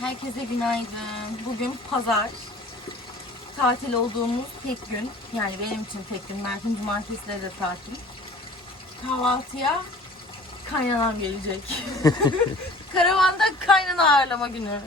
Herkese günaydın. Bugün pazar. Tatil olduğumuz tek gün. Yani benim için tek gün. Mert'in cumartesileri de tatil. Kahvaltıya kaynanam gelecek. Karavanda kaynana ağırlama günü.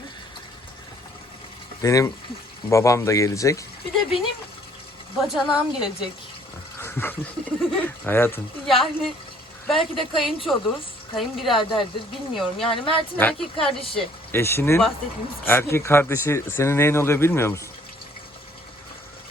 Benim babam da gelecek. Bir de benim bacanağım gelecek. Hayatım. Yani belki de kayınçodur. Kayınbiraderdir bilmiyorum. Yani Mert'in Ben- erkek kardeşi. Eşinin Bahsettiğimiz kişi. erkek kardeşi senin neyin oluyor bilmiyor musun?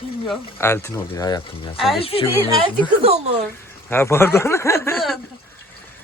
Bilmiyorum. Eltin oluyor hayatım ya. Sen hiçbir Elti şey değil, bilmiyorsun. elti kız olur. Ha pardon. Kadın.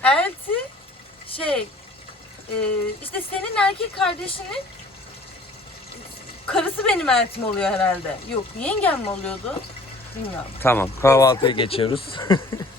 elti şey e, işte senin erkek kardeşinin karısı benim eltim oluyor herhalde. Yok yengem mi oluyordu? Bilmiyorum. tamam kahvaltıya geçiyoruz.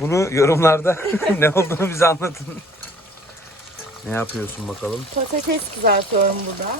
Bunu yorumlarda ne olduğunu bize anlatın. Ne yapıyorsun bakalım? Patates kızartıyorum burada.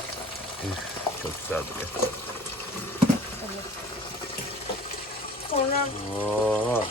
Çok güzel duruyor. Sonra Oo.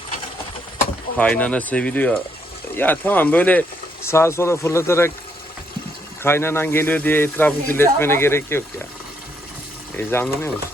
Kaynana seviliyor. Ya tamam böyle sağa sola fırlatarak kaynanan geliyor diye etrafı kirletmene gerek yok ya. Heyecanlanıyor musun?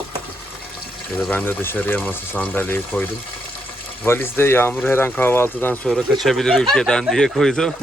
Şöyle ben de dışarıya masa sandalyeyi koydum. Valizde Yağmur her an kahvaltıdan sonra kaçabilir ülkeden diye koydum.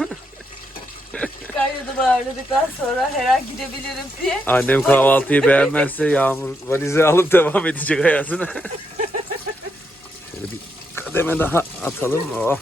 kaynadı ağırladıktan sonra her an gidebilirim diye. Annem kahvaltıyı beğenmezse Yağmur valizi alıp devam edecek hayatına. Şöyle bir kademe daha atalım. Oh.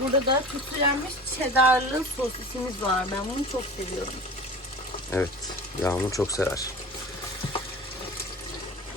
Burada da tütsülenmiş cheddarlı sosisimiz var. Ben bunu çok seviyorum. Evet, Yağmur çok sever.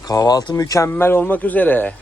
Kahvaltı mükemmel olmak üzere.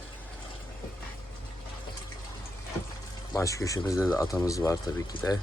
Baş köşemizde de atamız var tabii ki de.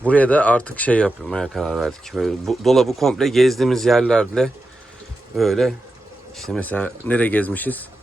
Buraya da artık şey yapmaya karar verdik. Böyle bu, dolabı komple gezdiğimiz yerlerle böyle işte mesela nereye gezmişiz?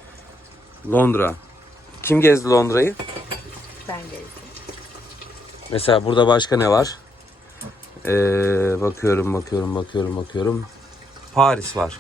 Londra. Kim gezdi Londra'yı? Ben gezdim. Mesela burada başka ne var? Ee, bakıyorum, bakıyorum, bakıyorum, bakıyorum. Paris var.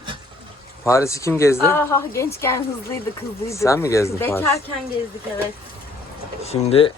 Paris'i kim gezdi? Aha gençken hızlıydık hızlıydık. Sen mi gezdin Paris? Bekarken gezdik evet. Şimdi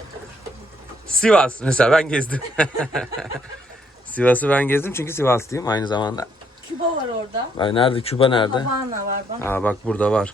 Sivas mesela ben gezdim. Sivas'ı ben gezdim çünkü Sivaslıyım aynı zamanda. Küba var orada. Ay nerede? Küba nerede? Havana var bak. Aa bak burada var.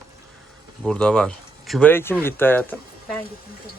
Burada var. Küba'ya kim gitti hayatım? Ben gittim tabii.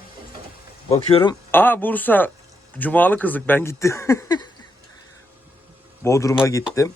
Bakıyorum. Aa Bursa. Cumalı kızık ben gittim. Bodrum'a gittim.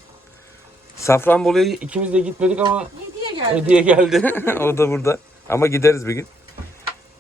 Safranbolu'ya ikimiz de gitmedik ama Hediye geldi. hediye geldi. o da burada. Ama gideriz bir gün.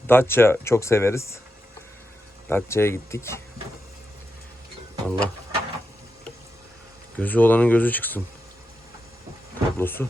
Datça çok severiz. Datça'ya gittik. Allah. Gözü olanın gözü çıksın. Tablosu.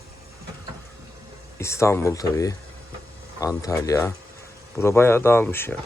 İstanbul tabii. Antalya. Bura bayağı dağılmış ya.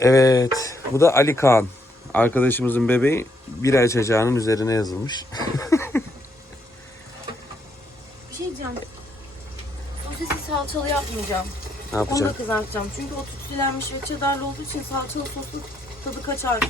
Evet. Bu da Ali Kaan. Arkadaşımızın bebeği bir ay çacağının üzerine yazılmış. Bir şey diyeceğim. Sosisi salçalı yapmayacağım. ne Onu da yapacağım? kızartacağım. Çünkü o tütsülenmiş ve cheddarlı olduğu için salçalı soslu tadı kaçar.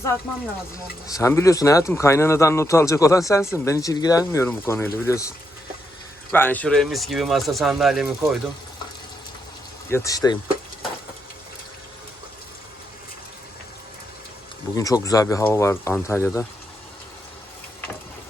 Kızartmam lazım onu. Sen biliyorsun hayatım kaynanadan not alacak olan sensin. Ben hiç ilgilenmiyorum bu konuyla biliyorsun. Ben şuraya mis gibi masa sandalyemi koydum. Yatıştayım. Bugün çok güzel bir hava var Antalya'da.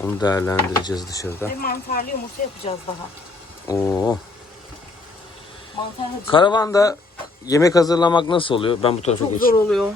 Onu değerlendireceğiz dışarıda. Ve mantarlı yumurta yapacağız daha. Oo. Mantarlı Karavanda yemek hazırlamak nasıl oluyor? Ben bu tarafa çok zor geçeyim. oluyor.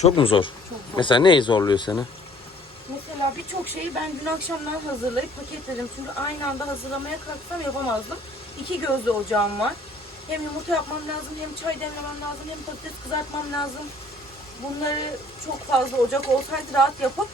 Çok mu zor? Çok zor. Mesela neyi zorluyor seni? Mesela birçok şeyi ben dün akşamdan hazırlayıp paketledim. Çünkü aynı anda hazırlamaya kalksam yapamazdım. İki gözlü ocağım var. Hem yumurta yapmam lazım, hem çay demlemem lazım, hem patates kızartmam lazım. Bunları çok fazla ocak olsaydı rahat yapıp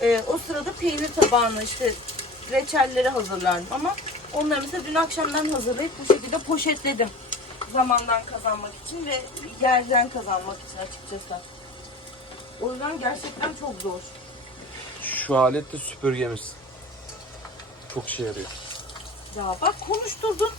e, o sırada peynir tabağını işte reçelleri hazırlardım. Ama onları mesela dün akşamdan hazırlayıp bu şekilde poşetledim. Zamandan kazanmak için ve yerden kazanmak için açıkçası. O yüzden gerçekten çok zor. Şu alet de süpürgemiz. Çok işe yarıyor. Ya bak konuşturdun.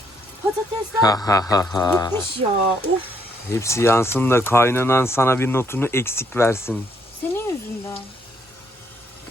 Patatesler Ha ha ha ha. bitmiş ya. Of. Hepsi yansın da kaynanan sana bir notunu eksik versin. Senin yüzünden.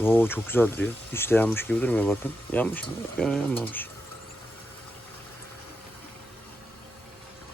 Oo çok güzel duruyor. Hiç de yanmış gibi durmuyor bakın. Yanmış mı? Yok yanmamış.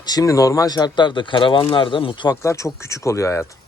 Şimdi normal şartlarda karavanlarda mutfaklar çok küçük oluyor hayatım.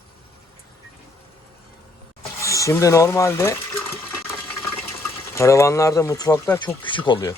Şimdi normalde karavanlarda mutfaklar çok küçük oluyor.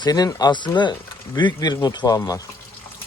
Senin aslında büyük bir mutfağın var.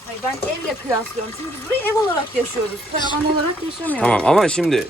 Hayır ben evle kıyaslıyorum. Çünkü biz burayı ev olarak yaşıyoruz. Karavan olarak yaşamıyoruz. Tamam ama şimdi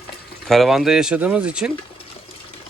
karavanda yaşadığımız için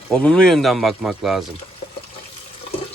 olumlu yönden bakmak lazım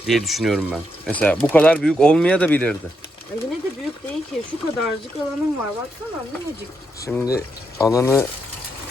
diye düşünüyorum ben. Mesela bu kadar büyük olmaya da bilirdi. Ay yine de büyük değil ki. Şu kadarcık alanım var. Baksana minicik. Şimdi alanı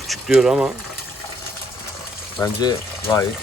küçük diyor ama bence gayet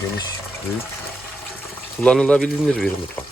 geniş, büyük. Kullanılabilir bir mutfak.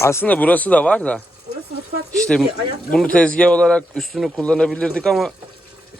Aslında burası da var da Orası mutfak değil işte ki. Bunu tezgah olarak üstünü kullanabilirdik ama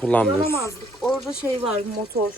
kullanmıyoruz. kullanamazdık. Orada şey var motor.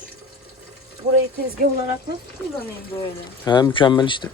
Burayı tezgah olarak nasıl kullanayım böyle? Ha, mükemmel işte.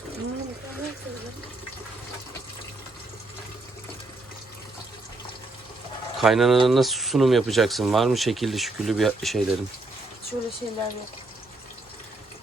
Kaynanana nasıl sunum yapacaksın? Var mı şekilli şükürlü bir şeylerin? Şöyle şeyler yok.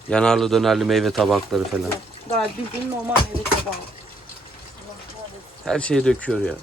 Yanarlı dönerli meyve tabakları falan. Daha bildiğin normal meyve tabağı. Her şeyi döküyor ya.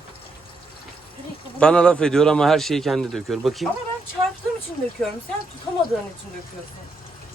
Sürekli Bana laf ediyor ama her şeyi kendi döküyor. Bakayım. Ama ben çarptığım için döküyorum. Sen tutamadığın için döküyorsun.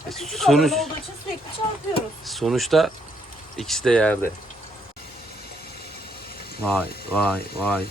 Ve Küçük sonuç- alan olduğu için sürekli çarpıyoruz. Sonuçta ikisi de yerde. Vay vay vay.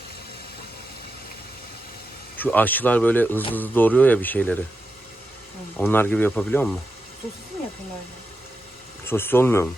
Şu aşçılar böyle hızlı hızlı doğruyor ya bir şeyleri. Onlar gibi yapabiliyor mu? Sosis mi yapın öyle? Sosis olmuyor mu?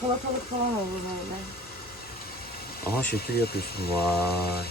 Salatalık falan olur öyle. Aha şekil yapıyorsun. Vay.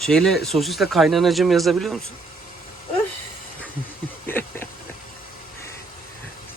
Şeyle sosisle kaynanacım yazabiliyor musun?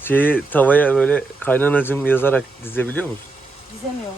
Şeyi tavaya böyle kaynanacım yazarak dizebiliyor musun? Dizemiyorum.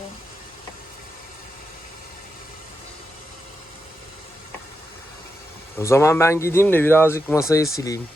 O zaman ben gideyim de birazcık masayı sileyim.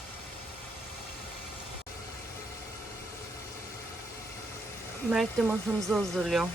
Mert de masamızı hazırlıyor.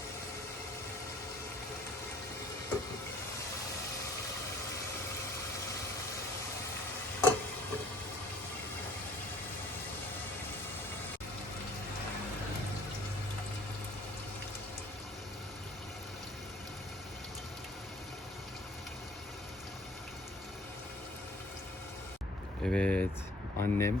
Evet, annem,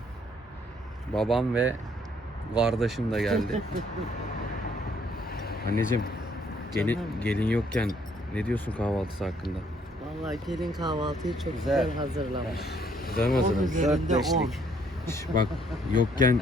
babam ve kardeşim de geldi. Anneciğim, gelin, Canım. gelin yokken ne diyorsun kahvaltısı hakkında? Vallahi gelin kahvaltıyı çok güzel, hazırlamış. Güzel mi 10 hazırladın? üzerinde 10. Şş, Bak yokken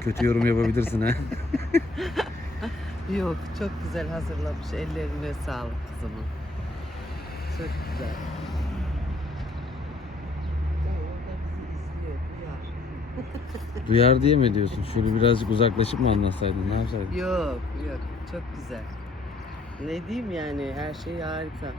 kötü yorum yapabilirsin ha. Yok çok güzel hazırlamış. Ellerine sağlık kızımın. Çok güzel. Ya orada bizi izliyor, duyar. Diye mi diyorsun? Şöyle birazcık uzaklaşıp mı anlatsaydın? Ne yapsaydın? Yok yok çok güzel. Ne diyeyim yani her şey harika.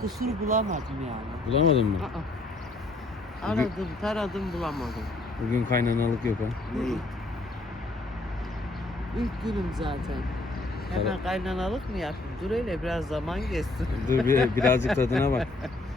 Kusur bulamadım yani. Bulamadın mı? Aa. Aradım, taradım bulamadım. Bugün kaynanalık yok ha. İlk günüm zaten. Hemen kaynanalık mı yapayım? Dur öyle biraz zaman geçsin. Dur bir, birazcık tadına bak.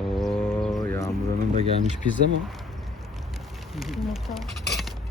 Oo Yağmur Hanım da gelmiş pizza mı?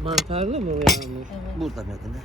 Mantarlı mı o yağmur? Burada Medine.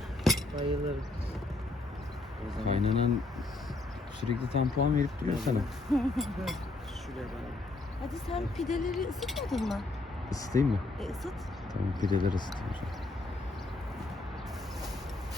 Bayılırım. Kaynanan sürekli tam puan verip duruyor sana. Şuraya bak. Hadi sen pideleri ısıtmadın mı? Isıtayım mı? E ısıt. Tamam pideleri ısıtayım.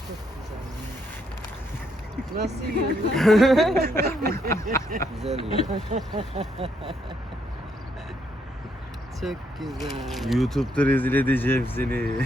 Çok güzel. Nasıl güzel yiyor. Çok güzel. YouTube'da rezil edeceğim seni.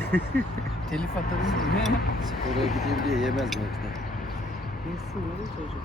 Telif atarız değil mi? Oraya gideyim diye yemez Medine. Yesin öyle çocuk.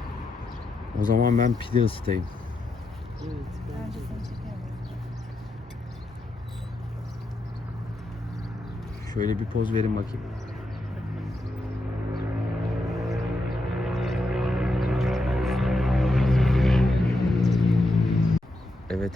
o zaman ben pide ısıtayım. Evet bence de. Şöyle bir poz verin bakayım.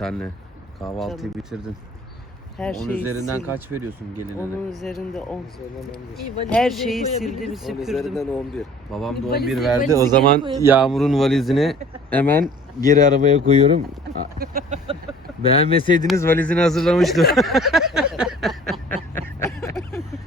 Evet anne. Kahvaltıyı Canım. bitirdin. Her Onun şeyi üzerinden sil- kaç veriyorsun gelinine? Onun üzerinde 10. Üzerinden 11. Her şeyi sildim Onun süpürdüm. üzerinden 11. Babam da Valizi- 11 verdi. valizi O geri zaman. Yağmur'un valizini hemen geri arabaya koyuyorum. Beğenmeseydiniz valizini hazırlamıştım.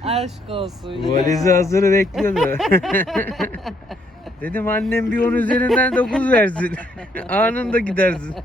Aşk olsun ya. Valizi hazır bekliyordu. Dedim annem bir 10 üzerinden 9 versin. Anında gidersin.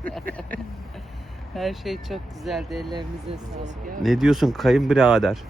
Her şey çok güzeldi. Ellerinize sağlık ya. Ne diyorsun kayınbirader?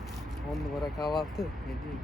10 numara kahvaltı. Ne diyeyim?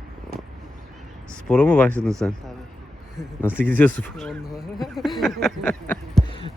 Spora mı başladın sen? Tabii. Nasıl gidiyor spor? 10 numara.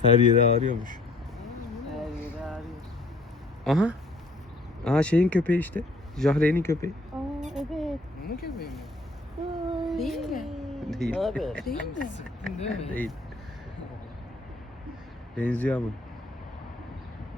Her yeri ağrıyormuş. Her yeri ağrıyor. Aha. Aha şeyin köpeği işte. Jahre'nin köpeği. Aa evet. Mu köpeğim Değil mi? Değil. Abi. Değil mi? Sıktın değil mi? Değil. Benziyor ama.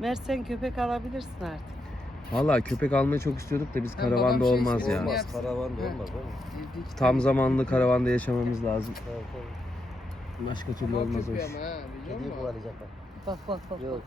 Mert sen köpek alabilirsin artık. Valla köpek almayı çok istiyorduk da biz babam karavanda şey olmaz istiyor, ya. Olmaz. yapsın. Olmaz değil mi? Tam zamanlı karavanda yaşamamız lazım. Başka türlü olmaz o köpeği iş. ama ha biliyor Kediyi musun? kovalayacaklar. Bak bak bak. Yok.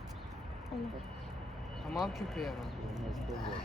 Hamal köpeği ama. olmaz, olmaz.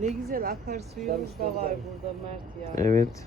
Ne güzel akarsuyumuz da var burada Mert ya. Evet.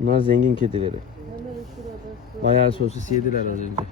Bunlar zengin kedileri. Hemen şurada Bayağı sosis yediler az önce.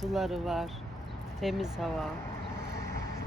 Suları var. Temiz hava.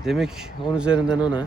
Demek 10 üzerinden ona. Ee,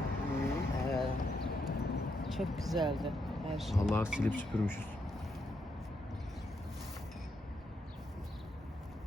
Çok güzeldi her şey. Allah silip süpürmüşüz.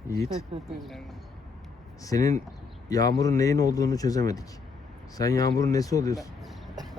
Yiğit. Senin Yağmur'un neyin olduğunu çözemedik. Sen Yağmur'un nesi oluyorsun?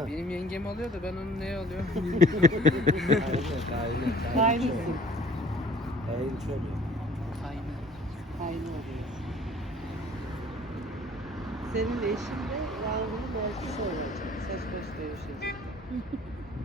Benim yengem alıyor da ben onun ne alıyor? Aynı. Aynı. Aynı çok. Aynen. Aynı oluyor. Senin eşin de Yağmur'un elçisi olacak. Ses gösterişi.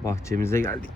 Bahçemize geldik.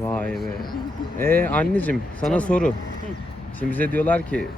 Vay be. Ee anneciğim sana soru. Şimdi bize diyorlar ki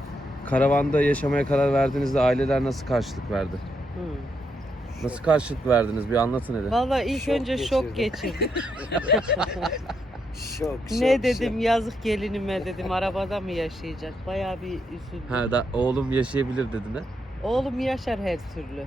karavanda yaşamaya karar verdiğinizde aileler nasıl karşılık verdi? Hı. Nasıl karşılık verdiniz bir anlatın hele. Vallahi ilk Şok önce şok geçirdim. geçirdim. Şok, ne şok, dedim yazık gelinime dedim arabada mı yaşayacak? Bayağı bir üzüldüm. Ha da oğlum yaşayabilir dedin ha. Oğlum yaşar her türlü.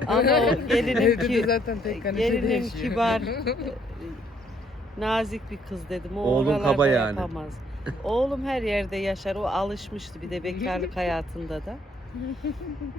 Ama o gelinim ki zaten tek kanepede gelinim yaşıyor. kibar nazik bir kız dedim. O Oğlun kaba yani. yapamaz. Oğlum her yerde yaşar. O alışmıştı bir de bekarlık hayatında da.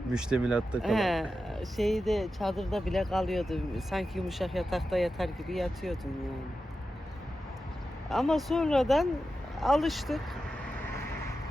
Müştemilatta kalan. He, şeyde çadırda bile kalıyordu. Sanki yumuşak yatakta yatar gibi yatıyordum yani. Ama sonradan alıştık.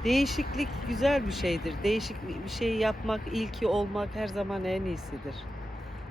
Değişiklik güzel bir şeydir. Değişik bir şey yapmak, ilki olmak her zaman en iyisidir.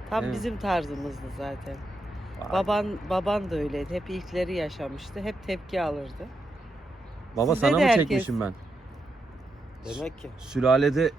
Tam Evet. bizim tarzımızdı zaten. Vay. Baban baban da öyleydi. Hep ilkleri yaşamıştı. Hep tepki alırdı. Baba Size sana mı herkes- çekmişim ben? Demek ki. Sülalede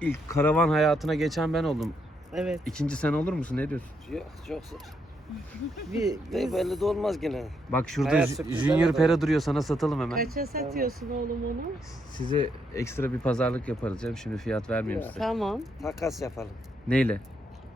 ilk karavan hayatına geçen ben oldum. Evet. İkinci sen olur musun? Ne diyorsun? Yok çok zor. Bir, belli de olmaz gene. Bak şurada Hayat J- sürprizler Junior var. Pera duruyor sana satalım hemen. kaça satıyorsun oğlum onu? Size ekstra bir pazarlık yaparız canım. Şimdi fiyat vermeyeyim Ya. size. Tamam. Takas yapalım. Neyle?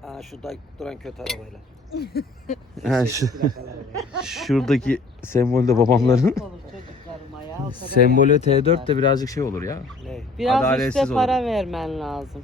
Aa şurada duran kötü arabayla. Ha, şu, Plakalarla. şuradaki sembolde babamların. Olur çocuklarıma ya. o kadar Sembolü yapacaklar. T4 de birazcık şey olur ya. ne? Biraz adaletsiz işte olur. para vermen lazım.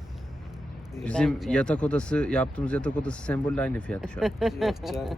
Bizim Bence. yatak odası yaptığımız yatak odası sembolle aynı fiyat şu an. Yok canım.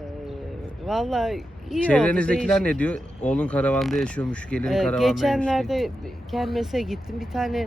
Ee, Vallahi iyi Çevrenizdekiler oldu. ne diyor? Oğlun karavanda yaşıyormuş, gelin Ee, karavanda geçenlerde kermese gittim. Bir tane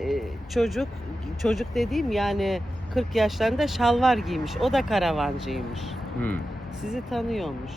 e, çocuk, çocuk dediğim yani 40 yaşlarında şalvar giymiş. O da karavancıymış. Hmm. Sizi tanıyormuş.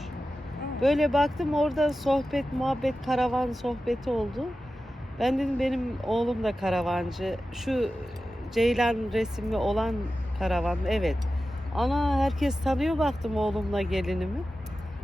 Böyle baktım orada sohbet, muhabbet, karavan sohbeti oldu. Ben dedim benim oğlum da karavancı. Şu Ceylan resimli olan karavan? Evet. Ana herkes tanıyor baktım oğlumla gelinimi.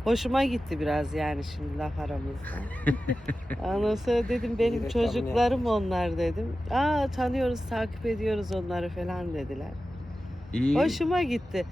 Hoşuma gitti biraz yani şimdi laf aramızda. Sonra dedim benim reklamını çocuklarım onlar dedim. Aa tanıyoruz, takip ediyoruz onları falan dediler. İyi. Hoşuma gitti.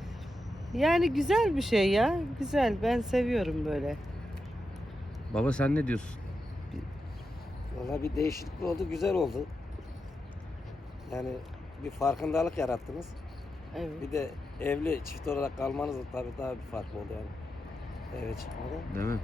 Yani güzel bir şey ya. Güzel. Ben seviyorum böyle. Baba sen ne diyorsun? Valla bir değişiklik oldu, güzel oldu. Yani bir farkındalık yarattınız. Evet. Bir de evli çift olarak kalmanız da tabii daha bir farklı oldu yani. Eve çıkmadan. Değil mi?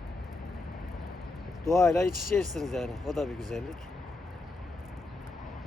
Doğayla iç içeysiniz yani. O da bir güzellik.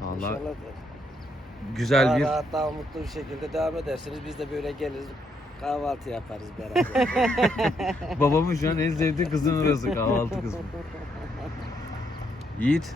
Vallahi İnşallah güzel daha bir rahat, daha mutlu bir şekilde devam edersiniz. Biz de böyle geliriz, kahvaltı yaparız beraber. babamın şu an en sevdiği kızın orası kahvaltı kısmı. Yiğit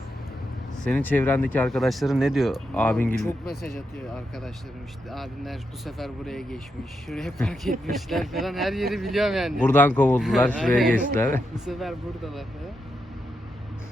senin çevrendeki arkadaşların ne diyor abin gibi? Çok mesaj atıyor arkadaşlarım işte. Abinler bu sefer buraya geçmiş. Şuraya park etmişler falan. Her yeri biliyorum yani. Buradan kovuldular şuraya geçtiler. bu sefer buradalar falan.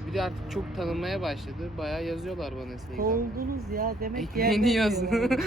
Bir de artık çok tanınmaya başladı. Bayağı yazıyorlar bana Instagram'da. Kovuldunuz ya demek Ekmeğini yazın. yiyorlar.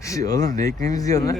Şey, Oğlum ne ekmeğimiz yiyorsun lan?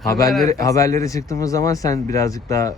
haberleri, arkası. haberleri çıktığımız zaman sen birazcık daha.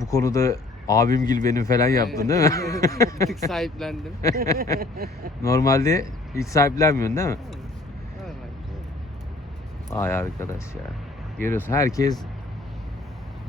Bu konuda abimgil benim falan yaptın değil mi? bir tık sahiplendim. Normalde hiç sahiplenmiyorsun değil mi? Ay arkadaş ya. Görüyorsun herkes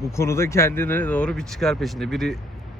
bu konuda kendine doğru bir çıkar peşinde. Biri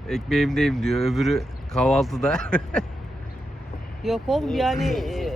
ekmeğimdeyim diyor, öbürü kahvaltıda. Yok oğlum yani e,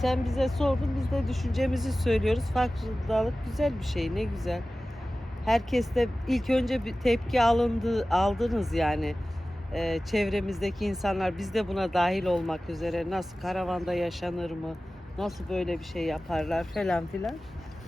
sen bize sordun biz de düşüncemizi söylüyoruz. Farklılık güzel bir şey ne güzel. Herkes de ilk önce bir tepki alındı aldınız yani. E, çevremizdeki insanlar biz de buna dahil olmak üzere nasıl karavanda yaşanır mı? Nasıl böyle bir şey yaparlar falan filan.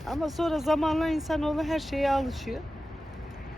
Ama sonra zamanla insanoğlu her şeye alışıyor.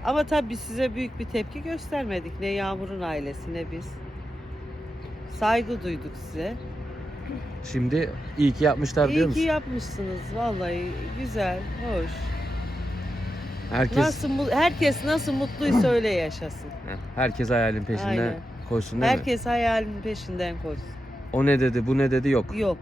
Ama tabii size büyük bir tepki göstermedik. Ne Yağmur'un ailesi ne biz. Saygı duyduk size. Şimdi iyi ki yapmışlar diyor İyi ki musun? yapmışsınız vallahi güzel, hoş. Herkes Nasıl mu- herkes nasıl mutluysa öyle yaşasın. Herkes hayalin peşinde Aynen. koşsun değil mi? Herkes hayalinin peşinden koşsun. O ne dedi, bu ne dedi yok. Yok.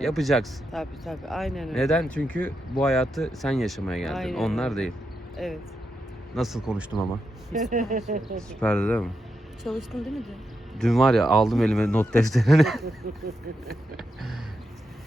Yapacaksın. Tabii tabii aynen öyle. Neden? Çünkü bu hayatı sen yaşamaya geldin. Aynen Onlar değil. Evet. Nasıl konuştum ama? Süperdi değil mi? Çalıştın değil mi dün? Dün var ya aldım elime not defterini.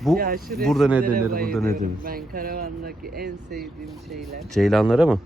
bu Ya şu burada ne resimlere denir, burada ne bayılıyorum. denir? Ben karavandaki en sevdiğim şeyler. Ceylanlara mı?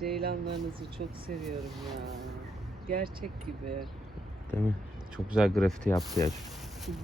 Ceylanlarınızı çok seviyorum ya. Gerçek gibi. Değil mi? Çok güzel grafiti yaptı ya. Hmm.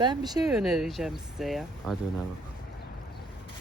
Ben bir şey önereceğim size ya. Hadi öner bak.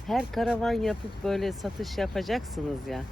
Her karavan yapıp böyle satış yapacaksınız ya.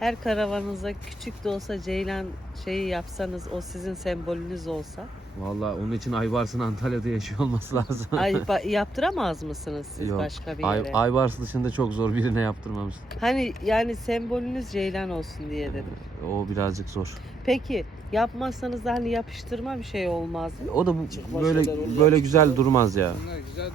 Her karavanınıza küçük de olsa ceylan şeyi yapsanız o sizin sembolünüz olsa. Vallahi onun için Aybars'ın Antalya'da yaşıyor olması lazım. Ay yaptıramaz mısınız siz Yok. başka bir Ay, yere? Aybars dışında çok zor birine yaptırmamıştım. Hani yani sembolünüz ceylan olsun diye dedim. O birazcık zor. Peki yapmazsanız da hani yapıştırma bir şey olmaz mı? O da bu, Çıkmaz böyle şeyler oluyor. böyle güzel durmaz ya. Bunlar güzel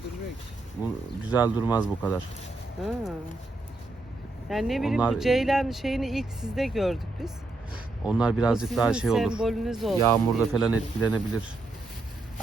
durmuyor ki. Bu güzel durmaz bu kadar. Ha. Yani ne bileyim Onlar- bu ceylan şeyini ilk sizde gördük biz. Onlar birazcık sizin daha şey olur. sembolünüz olsun Yağmurda diye falan düşündüm. etkilenebilir.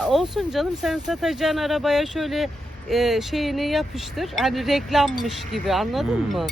Olsun canım sen satacağın arabaya şöyle e, şeyini yapıştır. Hani reklammış gibi anladın Hmm. mı?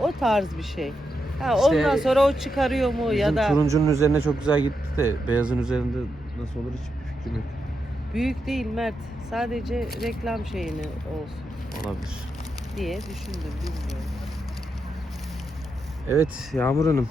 O tarz bir şey. Ha, İşte ondan sonra o çıkarıyor mu ya Bizim da turuncunun üzerine çok güzel gitti de beyazın üzerinde nasıl olur hiçbir fikrim yok. büyük değil Mert. Sadece reklam şeyini olsun Olabilir. diye düşündüm bilmiyorum. Evet Yağmur Hanım.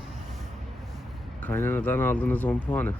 Kaynanadan aldığınız 10 puanı.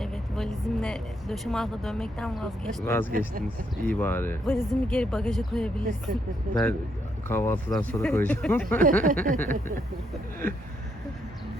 Evet valizimle döşeme altına dönmekten vazgeçtim. Vazgeçtiniz. İyi bari. Valizimi geri bagaja koyabilirsin. Ben kahvaltıdan sonra koyacağım.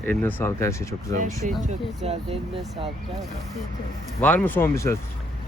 Eline sağlık her şey çok güzel Her şey çok güzeldi. Eline sağlık. Var mı son bir söz?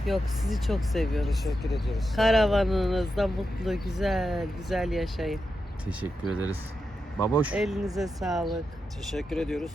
Yok sizi çok seviyoruz. Teşekkür ediyoruz. Karavanınızda mutlu, güzel, güzel yaşayın. Teşekkür ederiz. Baboş. Elinize sağlık. Teşekkür ediyoruz.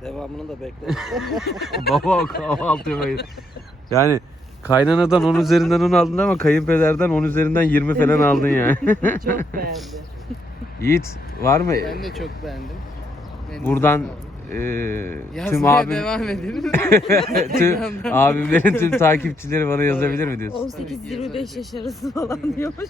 Devamını da bekleriz. Baba kahvaltı yapayım. Yani kaynanadan 10 üzerinden 10 aldın ama kayınpederden 10 üzerinden 20 falan aldın yani. Çok beğendim. Yiğit var mı? Ben de çok beğendim. Elinize Buradan eee tüm Yazmaya abim devam edin. tüm abimlerin tüm takipçileri bana yazabilir mi diyorsun? 18-25 yaş arası falan diyormuş.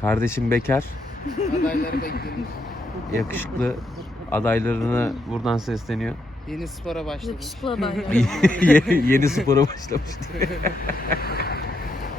Kardeşim bekar, Adayları bekliyoruz. yakışıklı adaylarına buradan sesleniyor. Yeni spora başlamış. Yakışıklı. Yeni- Yeni spora başlamıştı.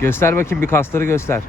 göster bakayım bir kasları göster.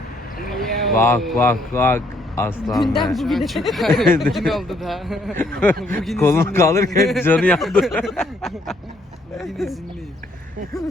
Bak bak bak aslan Günden be. Bugüne. çok bugün oldu da. Bugün Kolum kalırken canı yandı. Bugün izinliyim.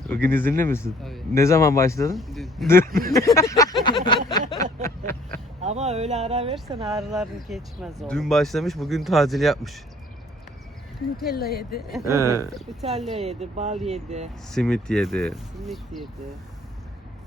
Bugün izinli misin? Tabii. Ne zaman başladın? Dün. Ama öyle ara versen ağrıların geçmez o. Dün başlamış bugün tatil yapmış. Nutella yedi. He, İtalya yedi, bal yedi, simit yedi. simit yedi.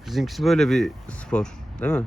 Bizimkisi böyle bir spor değil mi?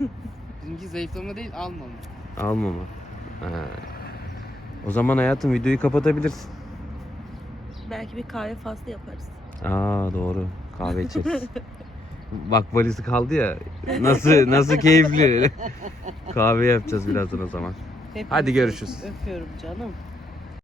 Bizimki zayıflama değil almama. Almama. He. O zaman hayatım videoyu kapatabilirsin. Belki bir kahve faslı yaparız. Aa doğru. Kahve içeriz. Bak valizi kaldı ya. Nasıl nasıl keyifli. Kahve yapacağız birazdan o zaman. Hadi görüşürüz. Öpüyorum canım.